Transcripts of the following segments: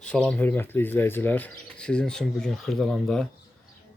Salam hörmətli izləyicilər. Sizin üçün bu Xırdalanda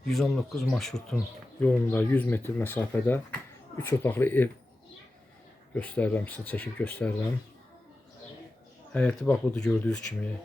119 marşrutun yolunda 100 metr məsafədə 3 otaqlı ev göstərirəm sizə, çəkib göstərirəm. Həyəti bax budur gördüyünüz kimi.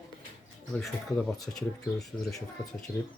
Reşotka da bax çəkilib görürsüz, reşotka çəkilib.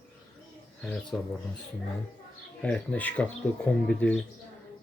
Həyət zabordan üstündən. Həyətində şkafdır, kombidir.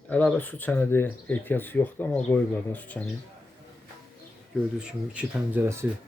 Əlavə su çənidir, ehtiyac yoxdur, amma qoyublar da su çəni. Gördüyünüz kimi iki pəncərəsi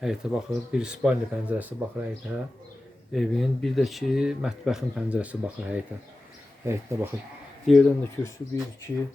həyətə baxır. Bir spalni pəncərəsi baxır həyətə. Evin, bir də ki mətbəxin pəncərəsi baxır həyətə. Həyətdə baxır. Yerdən də kürsü 1 2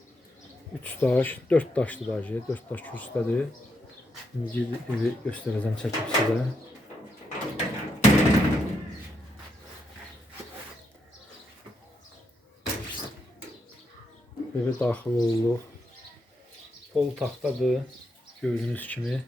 3 daş, 4 daşdır dacı. 4 daş kürsüdədir. İndi evi göstərəcəm çəkib sizə. Evə daxil olduq. Pol taxtadır. Gördüyünüz kimi.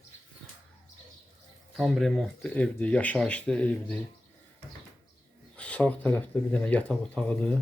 Tam remontlu evdir, yaşayışlı evdir. Sağ tərəfdə bir dənə yataq otağıdır.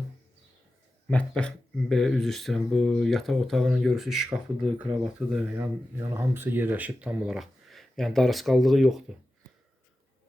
Mətbəx üzr istəyirəm. Bu yataq otağının görürsüz şkafıdır, kravatıdır. Yəni, yəni hamısı yerləşib tam olaraq. Yəni darısqallığı yoxdur.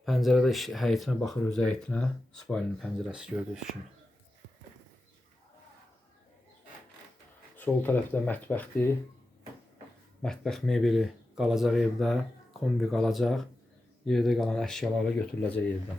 Pəncərədə həyətinə baxır öz həyətinə. Spalinin pəncərəsi gördüyünüz kimi. Sol tərəfdə mətbəxdir. Mətbəx mebeli qalacaq evdə, kombi qalacaq. Yerdə qalan əşyaları götürüləcək evdən.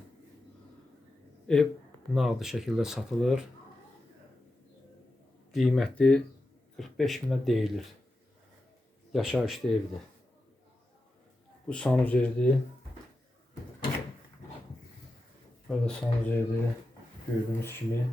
Ev nağdı şəkildə satılır. Qiyməti 45 minə deyilir. Yaşayışlı evdir. Bu sanuzerdir. Burada sanuzerdir. Gördüyünüz kimi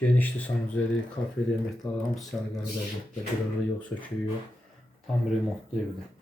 genişli sanuzeri, kafeli, metal hamısı səliqəli vəziyyətdə. Qırığı yox, söküyü yox. Tam remontlu evdir.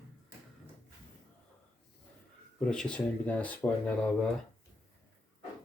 Bura keçən bir dənə spalin əlavə.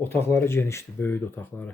Otaqları genişdir, böyük otaqları.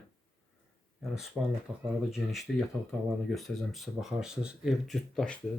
Yəni spalin otaqları da genişdir. Yataq otaqlarını göstərəcəm sizə baxarsınız. Ev cütdaşdır.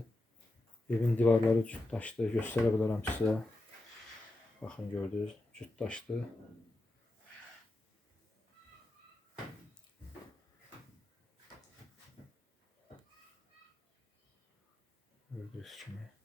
Evin divarları cütdaşdır. Göstərə bilərəm sizə. Baxın gördünüz, cütdaşdır. Gördüyünüz kimi.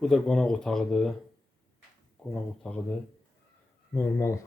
Bu da qonaq otağıdır. Qonaq otağıdır. Normal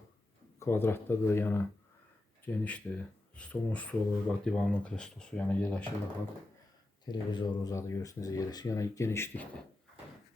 kvadratdadır, yəni genişdir. Stolun stolu, bax divanın kreslosu, yəni yerləşir rahat. Televizoru zadı görürsünüz yerisi, yəni genişlikdir.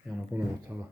Yəni qonaq otağı.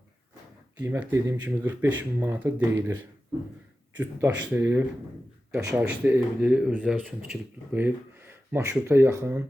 Qiymət dediyim kimi 45 min manata deyilir. Cütdaşlı ev, yaşayışlı evdir, özləri üçün tikilib bu ev. Marşruta yaxın,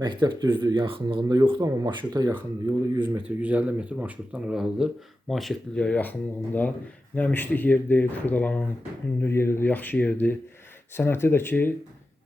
Məktəb düzdür, yaxınlığında yoxdur, amma marşruta yaxındır. Yolu 100 metr, 150 metr marşrutdan aralıdır. Marketliyə yaxınlığında. Nəmişlik yerdir, Xırdalanın hündür yeridir, yaxşı yerdir. Sənəti də ki,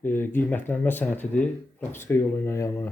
e, qiymətlənmə sənətidir. Propiska yolu ilə yəni,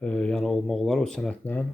e, yəni olmaq olar o sənətlə.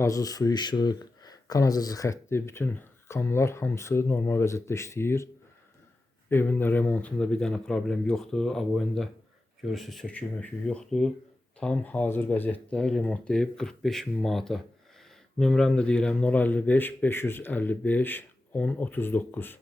Qazı, suyu, işıq, kanalizasiya xətti, bütün kanallar hamısı normal vəziyyətdə işləyir. Evin də remontunda bir dənə problem yoxdur. Aboyunda görürsüz söküyü möküyü yoxdur. Tam hazır vəziyyətdə remontlayıb 45 min manata. Nömrəmi də deyirəm 055 555 1039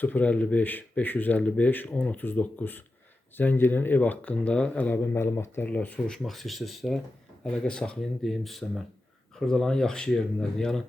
055 555 1039 Zəng edin ev haqqında əlavə məlumatlarla soruşmaq istəyirsinizsə əlaqə saxlayın deyim sizə mən. Xırdalanın yaxşı yerindədir. Yəni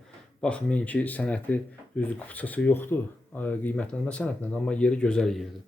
baxmayın ki, sənəti düzdür kupçası yoxdur, qiymətlənmə sənətindən, amma yeri gözəl yerdir.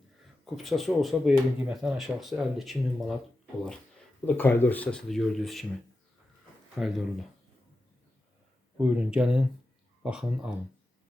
Kupçası olsa bu evin qiymətinin aşağısı 52 min manat olar. Bu da koridor hissəsidir gördüyünüz kimi. Koridorda. Buyurun gəlin, baxın, alın.